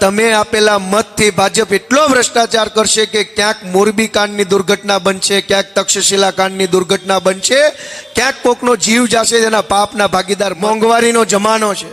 તમે આપેલા મતથી ભાજપ એટલો ભ્રષ્ટાચાર કરશે કે ક્યાંક મોરબી કાંડની દુર્ઘટના બનશે, ક્યાંક તક્ષશિલા કાંડની દુર્ઘટના બનશે, ક્યાંક કોકનો જીવ જશે તેના પાપના ભાગીદાર મોંઘવારીનો જમાનો છે.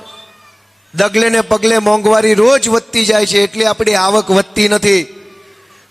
દગલે ને પગલે મોંઘવારી રોજ વધતી જાય છે, એટલે આપણી આવક વધતી નથી.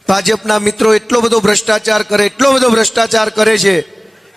ભાજપના મિત્રો એટલો બધો ભ્રષ્ટાચાર કરે, એટલો બધો ભ્રષ્ટાચાર કરે છે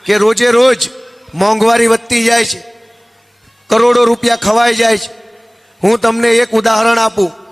કે રોજે રોજ મોંઘવારી વધતી જાય છે. કરોડો રૂપિયા ખવાઈ જાય છે. હું તમને એક ઉદાહરણ આપું.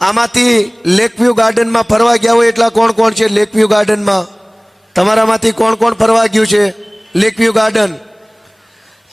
આમાંથી લેકવ્યુ ગાર્ડનમાં ફરવા ગયા હોય એટલા કોણ કોણ છે? લેકવ્યુ ગાર્ડનમાં. તમારામાંથી કોણ કોણ ફરવા ગયું છે? Lakeview garden.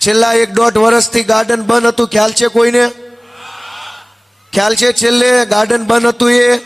છેલ્લા એક દોઢ વર્ષથી ગાર્ડન બંધ હતું. ખ્યાલ છે કોઈને? ખ્યાલ છે છેલ્લે? ગાર્ડન બંધ હતું એ.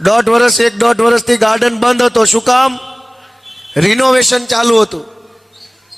દોઢ વર્ષ, એક દોઢ વર્ષથી ગાર્ડન બંધ હતો. શું કામ? રિનોવેશન ચાલુ હતું.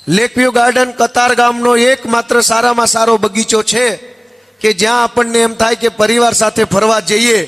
લેકવ્યુ ગાર્ડન કતાર ગામનો એકમાત્ર સારામાં સારો બગીચો છે. કે જ્યાં આપણને એમ થાય કે પરિવાર સાથે ફરવા જઈએ,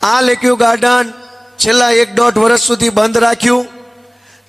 આ લેકવ્યુ ગાર્ડન છેલ્લા એક દોઢ વર્ષ સુધી બંધ રાખ્યું.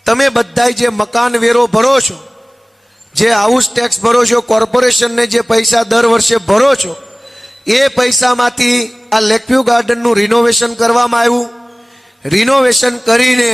તમે બધાય જે મકાન વેરો ભરો છો, જે હાઉસ ટેક્સ ભરો છો કોર્પોરેશનને જે પૈસા દર વર્ષે ભરો છો, એ પૈસામાંથી આ લેકવ્યુ ગાર્ડનનું રિનોવેશન કરવામાં આવ્યું. રિનોવેશન કરીને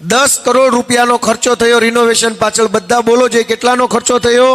દસ કરોડ રૂપિયાનો ખર્ચો થયો રિનોવેશન પાછળ. બધા બોલો જોઈએ કેટલાનો ખર્ચો થયો?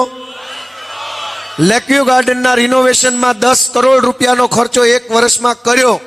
લેકવ્યુ ગાર્ડનના રિનોવેશનમાં દસ કરોડ રૂપિયાનો ખર્ચો એક વર્ષમાં કર્યો.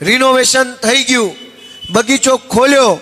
રિનોવેશન થઈ ગયું. બગીચો ખોલ્યો.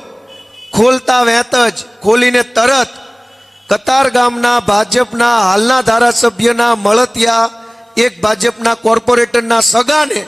ખોલતા વેત જ, ખોલીને તરત કતાર ગામના ભાજપના હાલના ધારાસભ્યના મળતિયા, એક ભાજપના કોર્પોરેટરના સગાને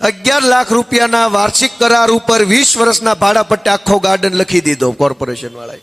અગિયાર લાખ રૂપિયાના વાર્ષિક કરાર ઉપર વીસ વર્ષના ભાડા પટ્ટે આખો ગાર્ડન લખી દીધો કોર્પોરેશન વાળાએ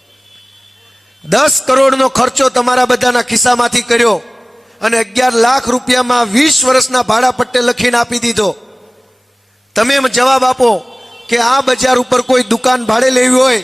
દસ કરોડનો ખર્ચો તમારા બધાના ખિસ્સામાંથી કર્યો. અને અગિયાર લાખ રૂપિયામાં વીસ વર્ષના ભાડા પટ્ટે લખીને આપી દીધો. તમે જવાબ આપો કે આ બજાર ઉપર કોઈ દુકાન ભાડે લેવી હોય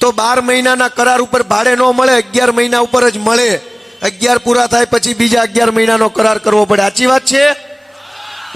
તો બાર મહિનાના કરાર ઉપર ભાડે ન મળે, અગિયાર મહિના ઉપર જ મળે. અગિયાર પૂરા થાય પછી બીજા અગિયાર મહિનાનો કરાર કરવો પડે. સાચી વાત છે?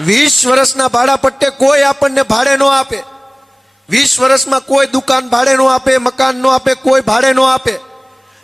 વીસ વર્ષના ભાડા પટ્ટે કોઈ આપણને ભાડે ન આપે. વીસ વર્ષમાં કોઈ દુકાન ભાડે ન આપે, મકાન ન આપે, કોઈ ભાડે ન આપે.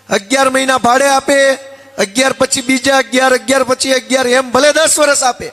અગિયાર મહિના ભાડે આપે અગિયાર પછી બીજા, અગિયાર અગિયાર પછી અગિયાર, એમ ભલે દસ વર્ષ આપે.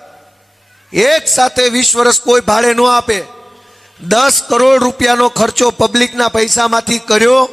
એક સાથે વીસ વર્ષ કોઈ ભાડે ન આપે. દસ કરોડ રૂપિયાનો ખર્ચો પબ્લિકના પૈસામાંથી કર્યો.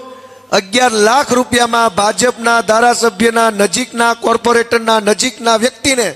અગિયાર લાખ રૂપિયામાં ભાજપના ધારાસભ્યના નજીકના કોર્પોરેટરના નજીકના વ્યક્તિને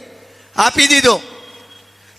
આપી દીધો.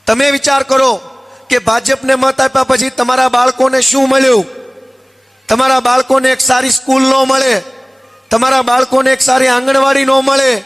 તમે વિચાર કરો કે ભાજપને મત આપ્યા પછી તમારા બાળકોને શું મળ્યું? તમારા બાળકોને એક સારી સ્કૂલ ન મળે. તમારા બાળકોને એક સારી આંગણવાડી ન મળે,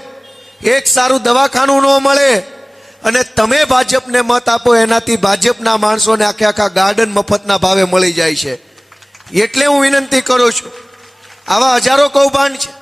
એક સારું દવાખાનું ન મળે અને તમે ભાજપને મત આપો એનાથી ભાજપના માણસોને આખે આખા ગાર્ડન મફતના ભાવે મળી જાય છે. એટલે હું વિનંતી કરું છું. આવા હજારો કૌભાંડ છે.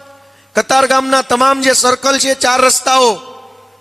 કતાર ગામના તમામ જે સર્કલ છે, ચાર રસ્તાઓ,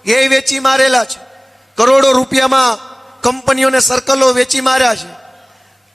એ વેચી મારેલા છે. કરોડો રૂપિયામાં કંપનીઓને સર્કલો વેચી માર્યા છે.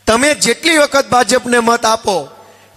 તમે જેટલી વખત ભાજપને મત આપો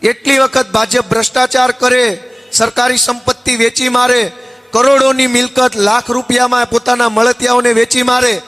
એટલી વખત ભાજપ ભ્રષ્ટાચાર કરે, સરકારી સંપત્તિ વેચી મારે, કરોડોની મિલકત લાખ રૂપિયામાં પોતાના મળતિયાઓને વેચી મારે.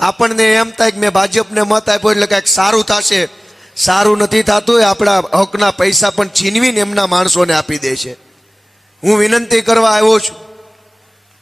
આપણને એમ થાય કે મેં ભાજપને મત આપ્યો એટલે કાંઈક સારું થશે. સારું નથી થતું એ આપણા હકના પૈસા પણ છીનવીને એમના માણસોને આપી દે છે. હું વિનંતી કરવા આવ્યો છું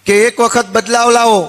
કે એક વખત બદલાવ લાવો,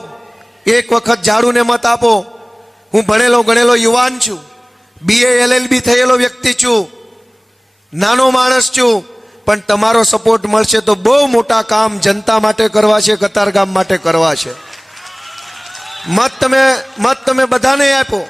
એક વખત ઝાડુને મત આપો. હું ભણેલો ગણેલો યુવાન છું. બીએ એલએલબી થયેલો વ્યક્તિ છું. નાનો માણસ છું, પણ તમારો સપોર્ટ મળશે તો બહુ મોટા કામ જનતા માટે કરવા છે કતારગામ માટે કરવા છે. મત તમે મત તમે બધાને આપો.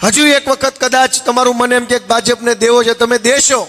હજુ એક વખત કદાચ તમારું મને એમ કે ભાજપને દેવો છે, તમે દેશો.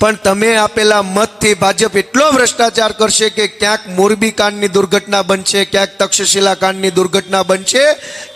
પણ તમે આપેલા મતથી ભાજપ એટલો ભ્રષ્ટાચાર કરશે કે ક્યાંક મોરબી કાંડની દુર્ઘટના બનશે, ક્યાંક તક્ષશિલા કાંડની દુર્ઘટના બનશે,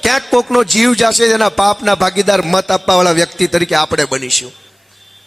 ક્યાંક કોકનો જીવ જશે તેના પાપના ભાગીદાર મત આપવાવાળા વ્યક્તિ તરીકે આપણે બનીશું.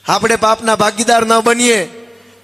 આપણે પાપના ભાગીદાર ન બનીએ.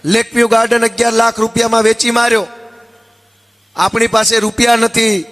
લેકવ્યુ ગાર્ડન અગિયાર લાખ રૂપિયામાં વેચી માર્યો. આપણી પાસે રૂપિયા નથી.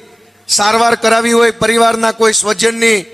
સારવાર કરાવી હોય પરિવારના કોઈ સ્વજનની,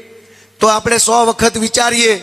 તો આપણે સો વખત વિચારીએ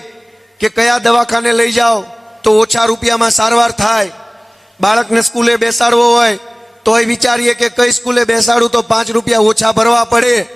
કે કયા દવાખાને લઈ જાઓ, તો ઓછા રૂપિયામાં સારવાર થાય. બાળકને સ્કૂલે બેસાડવો હોય તો એ વિચારીએ કે કઈ સ્કૂલે બેસાડું તો પાંચ રૂપિયા ઓછા ભરવા પડે.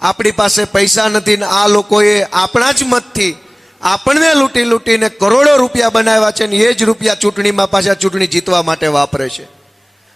આપણી પાસે પૈસા નથી ને આ લોકોએ આપણા જ મતથી આપણને લૂંટી લૂંટીને કરોડો રૂપિયા બનાવ્યા છે ને એ જ રૂપિયા ચૂંટણીમાં પાછા ચૂંટણી જીતવા માટે વાપરે છે.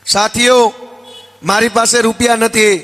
સાથીઓ, મારી પાસે રૂપિયા નથી,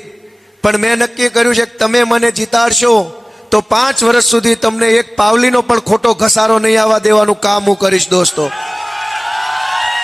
પણ મેં નક્કી કર્યું છે કે તમે મને જીતાડશો, તો પાંચ વર્ષ સુધી તમને એક પાવલીનો પણ ખોટો ઘસારો નહીં આવવા દેવાનું કામ હું કરીશ, દોસ્તો.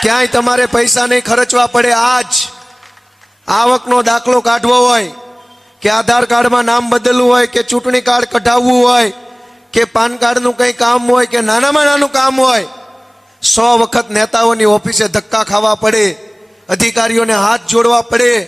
ક્યાંય તમારે પૈસા નહીં ખર્ચવા પડે આજ. આવકનો દાખલો કાઢવો હોય, કે આધાર કાર્ડમાં નામ બદલવું હોય, કે ચૂંટણી કાર્ડ કઢાવવું હોય કે પાન કાર્ડનું કંઈ કામ હોય કે નાનામાં નાનું કામ હોય, સો વખત નેતાઓની ઓફિસે ધક્કા ખાવા પડે, અધિકારીઓને હાથ જોડવા પડે,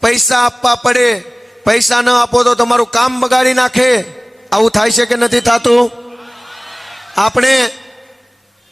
પૈસા આપવા પડે, પૈસા ન આપો તો તમારું કામ બગાડી નાખે. આવું થાય છે કે નથી થતું? આપણે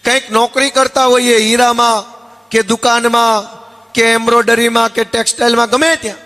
કંઈક નોકરી કરતા હોઈએ હીરામાં કે દુકાનમાં કે એમ્બ્રોડરીમાં કે ટેક્સટાઇલમાં, ગમે ત્યાં.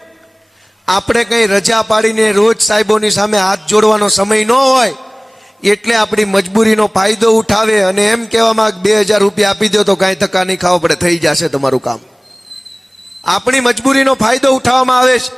આપણે કંઈ રજા પાડીને રોજ સાહેબોની સામે હાથ જોડવાનો સમય ન હોય એટલે આપણી મજબૂરીનો ફાયદો ઉઠાવે અને એમ કહેવામાં બે હજાર રૂપિયા આપી દો તો કાંઈ ધક્કા નહીં ખાવા પડે, થઈ જશે તમારું કામ. આપણી મજબૂરીનો ફાયદો ઉઠાવવામાં આવે છે.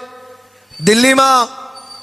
દિલ્હીમાં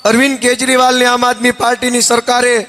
અરવિંદ કેજરીવાલની આમ આદમી પાર્ટીની સરકારે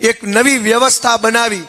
એક નવી વ્યવસ્થા બનાવી.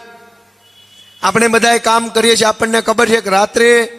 આપણે બધાએ કામ કરીએ છીએ, આપણને ખબર છે કે રાત્રે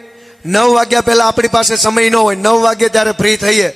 નવ વાગ્યા પહેલાં આપણી પાસે સમય ન હોય, નવ વાગ્યે ત્યારે ફ્રી થઈએ.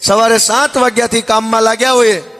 સવારે સાત વાગ્યાથી કામમાં લાગ્યા હોઈએ.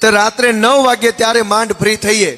તો રાત્રે નવ વાગે ત્યારે માંડ ફ્રી થઈએ.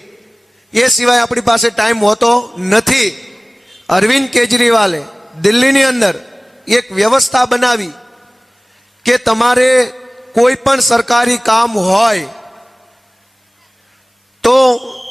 એ સિવાય આપણી પાસે ટાઈમ હોતો નથી. અરવિંદ કેજરીવાલે દિલ્હીની અંદર એક વ્યવસ્થા બનાવી કે તમારે કોઈ પણ સરકારી કામ હોય તો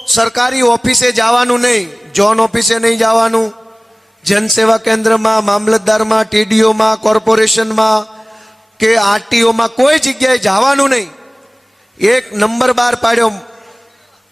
સરકારી ઓફિસે જવાનું નહીં જોન ઓફિસે નહીં જવાનું. જનસેવા કેન્દ્રમાં, મામલતદારમાં ટીડીઓમાં કોર્પોરેશનમાં કે આરટીઓમાં કોઈ જગ્યાએ જવાનું નહીં. એક નંબર બાર પાડ્યો.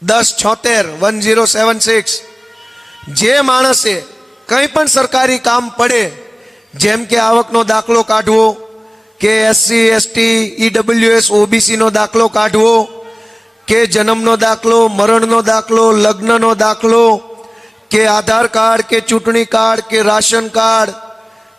દસ છોતેર, વન ઝીરો સેવન સિક્સ. જે માણસે કંઈ પણ સરકારી કામ પડે, જેમ કે આવકનો દાખલો કાઢવો, કે એસસી એસટી ઈડબ્લ્યુએસ ઓબીસીનો દાખલો કાઢવો, કે જન્મનો દાખલો, મરણનો દાખલો, લગ્નનો દાખલો, કે આધાર કાર્ડ, કે ચૂંટણી કાર્ડ, કે રાશન કાર્ડ,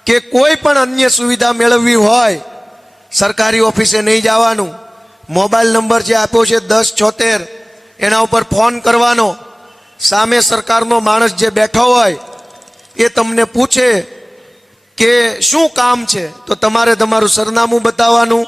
કે કોઈ પણ અન્ય સુવિધા મેળવવી હોય, સરકારી ઓફિસે નહીં જવાનું. મોબાઈલ નંબર જે આપ્યો છે દસ છોતેર, એના ઉપર ફોન કરવાનો. સામે સરકારનો માણસ જે બેઠો હોય, એ તમને પૂછે કે શું કામ છે? તો તમારે તમારું સરનામું બતાવવાનું.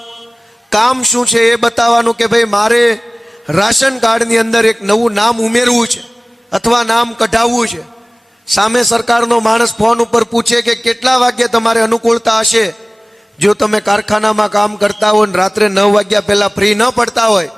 કામ શું છે એ બતાવવાનું કે ભાઈ મારે રાશન કાર્ડની અંદર એક નવું નામ ઉમેરવું છે અથવા નામ કઢાવવું છે. સામે સરકારનો માણસ ફોન ઉપર પૂછે કે કેટલા વાગ્યે તમારે અનુકૂળતા હશે? જો તમે કારખાનામાં કામ કરતા હો ને રાત્રે નવ વાગ્યા પહેલાં ફ્રી ન પડતા હોય,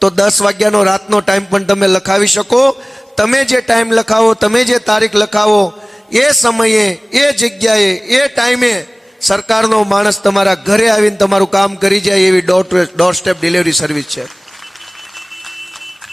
તો દસ વાગ્યાનો રાતનો ટાઈમ પણ તમે લખાવી શકો. તમે જે ટાઈમ લખાવો, તમે જે તારીખ લખાવો, એ સમયે, એ જગ્યાએ, એ ટાઈમે સરકારનો માણસ તમારા ઘરે આવીને તમારું કામ કરી જાય એવી door door step delivery service છે.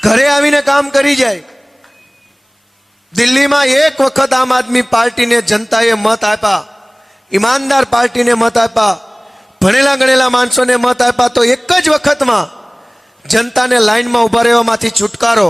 ઘરે આવીને કામ કરી જાય. દિલ્હીમાં એક વખત આમ આદમી પાર્ટીને જનતાએ મત આપ્યા. ઈમાનદાર પાર્ટીને મત આપ્યા. ભણેલા ગણેલા માણસોને મત આપ્યા તો એક જ વખતમાં જનતાને લાઈનમાં ઊભા રહેવામાંથી છુટકારો,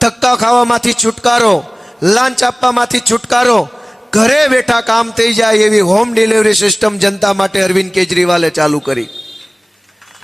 ધક્કા ખાવામાંથી છુટકારો, લાંચ આપવામાંથી છુટકારો, ઘરે બેઠા કામ થઈ જાય એવી હોમ ડિલિવરી સિસ્ટમ જનતા માટે અરવિંદ કેજરીવાલે ચાલુ કરી.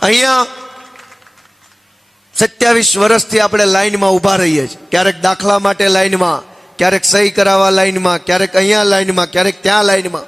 અહીંયા સત્યાવીસ વર્ષથી આપણે લાઈનમાં ઊભા રહીએ છીએ. ક્યારેક દાખલા માટે લાઈનમાં, ક્યારેક સહી કરાવવા લાઈનમાં, ક્યારેક અહીંયા લાઈનમાં, ક્યારેક ત્યાં લાઈનમાં.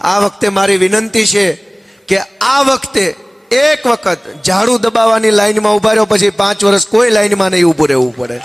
આ વખતે મારી વિનંતી છે કે આ વખતે એક વખત ઝાડુ દબાવવાની લાઈનમાં ઊભા રહ્યો, પછી પાંચ વર્ષ કોઈ લાઈનમાં નહીં ઊભું રહેવું પડે.